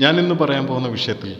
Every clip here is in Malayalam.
ഞാൻ ഇന്ന് പറയാൻ പോകുന്ന വിഷയത്തിൽ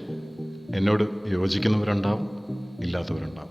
എന്നോട് യോജിക്കുന്നവരുണ്ടാവും ഇല്ലാത്തവരുണ്ടാവും.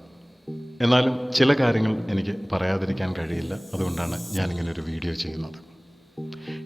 എന്നാലും ചില കാര്യങ്ങൾ എനിക്ക് പറയാതിരിക്കാൻ കഴിയില്ല. അതുകൊണ്ടാണ് ഞാനിങ്ങനെ ഒരു വീഡിയോ ചെയ്യുന്നത്.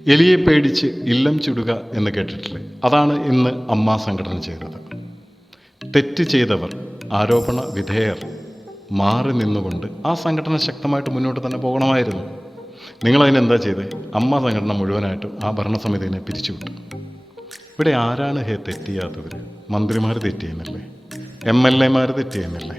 എലിയെ പേടിച്ച് ഇല്ലം ചുടുക എന്ന് കേട്ടിട്ടില്ലേ? അതാണ് ഇന്ന് അമ്മ സംഘടന ചെയ്തത്. തെറ്റ് ചെയ്തവർ ആരോപണ വിധേയർ മാറി നിന്നുകൊണ്ട് ആ സംഘടന ശക്തമായിട്ട് മുന്നോട്ട് തന്നെ പോകണമായിരുന്നു. നിങ്ങളതിനെന്താ ചെയ്തേ? അമ്മ സംഘടന മുഴുവനായിട്ടും ആ ഭരണസമിതിനെ പിരിച്ചുവിട്ടു. ഇവിടെ ആരാണ് ഹേ തെറ്റിയാത്തവർ മന്ത്രിമാർ തെറ്റിയെന്നല്ലേ എം എൽ എമാർ തെറ്റിയെന്നല്ലേ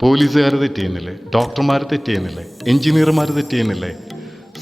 പോലീസുകാർ തെറ്റിയെന്നില്ലേ ഡോക്ടർമാർ തെറ്റിയെന്നില്ലേ എഞ്ചിനീയർമാർ തെറ്റിയെന്നില്ലേ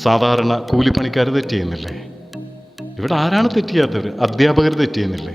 സാധാരണ കൂലിപ്പണിക്കാർ തെറ്റിയെന്നില്ലേ ഇവിടെ ആരാണ് തെറ്റിയാത്തവർ അധ്യാപകർ തെറ്റിയെന്നില്ലേ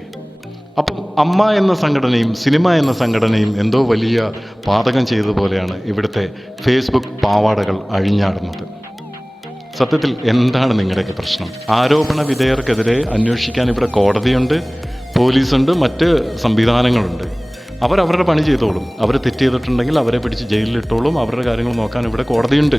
അപ്പം അമ്മ എന്ന സംഘടനയും സിനിമ എന്ന സംഘടനയും എന്തോ വലിയ പാതകം ചെയ്തതുപോലെയാണ് ഇവിടുത്തെ ഫേസ്ബുക്ക് പാവാടകൾ അഴിഞ്ഞാടുന്നത്. സത്യത്തിൽ എന്താണ് നിങ്ങളുടെയൊക്കെ പ്രശ്നം? ആരോപണ വിധേയർക്കെതിരെ അന്വേഷിക്കാൻ ഇവിടെ കോടതിയുണ്ട് പോലീസുണ്ട് മറ്റ് സംവിധാനങ്ങളുണ്ട്. അവരവരുടെ പണി ചെയ്തോളും. അവർ തെറ്റ് ചെയ്തിട്ടുണ്ടെങ്കിൽ അവരെ പിടിച്ച് ജയിലിലിട്ടോളും. അവരുടെ കാര്യങ്ങൾ നോക്കാൻ ഇവിടെ കോടതിയുണ്ട്.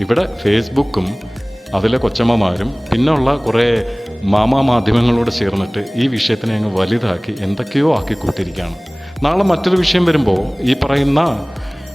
ഇവിടെ ഫേസ്ബുക്കും അതിലെ കൊച്ചമ്മമാരും പിന്നുള്ള കുറേ മാമാ മാധ്യമങ്ങളോട് ചേർന്നിട്ട് ഈ വിഷയത്തിനെ അങ്ങ് വലുതാക്കി എന്തൊക്കെയോ ആക്കി കൂട്ടിയിരിക്കുകയാണ് നാളെ മറ്റൊരു വിഷയം വരുമ്പോൾ ഈ പറയുന്ന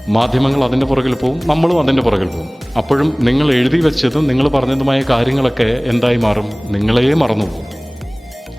മാധ്യമങ്ങൾ അതിന്റെ പുറകിൽ പോവും നമ്മളും അതിന്റെ പുറകിൽ പോവും. അപ്പോഴും നിങ്ങൾ എഴുതി വെച്ചതും നിങ്ങൾ പറഞ്ഞതുമായ കാര്യങ്ങളൊക്കെ എന്തായി മാറും? നിങ്ങളേ മറന്നു പോകും.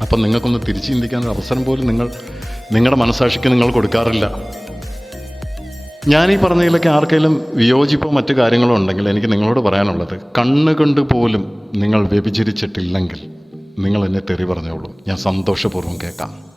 അപ്പം നിങ്ങൾക്കൊന്ന് തിരിച്ചു ചിന്തിക്കാനൊരു അവസരം പോലും നിങ്ങൾ നിങ്ങളുടെ മനസാക്ഷിക്ക് നിങ്ങൾ കൊടുക്കാറില്ല. ഞാൻ ഈ പറഞ്ഞതിലൊക്കെ ആർക്കെങ്കിലും വിയോജിപ്പോ മറ്റു കാര്യങ്ങളോ ഉണ്ടെങ്കിൽ എനിക്ക് നിങ്ങളോട് പറയാനുള്ളത് കണ്ണുകൊണ്ട് പോലും നിങ്ങൾ വ്യഭിചരിച്ചിട്ടില്ലെങ്കിൽ നിങ്ങൾ എന്നെ തെറി പറഞ്ഞോളൂ. ഞാൻ സന്തോഷപൂർവം കേൾക്കാം.